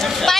Bye.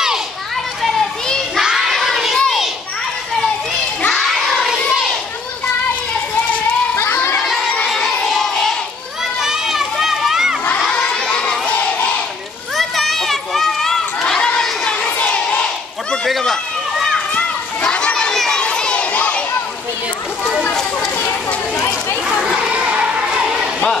Ma,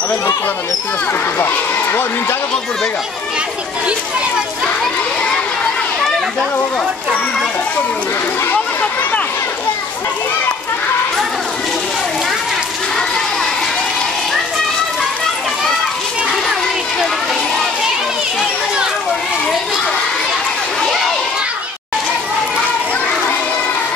avendo il.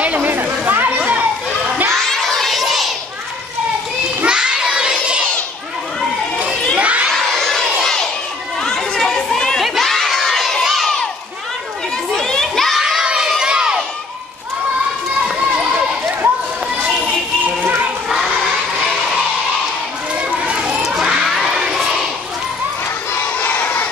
ಹೇಳು ಹೇಳು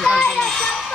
constantemente.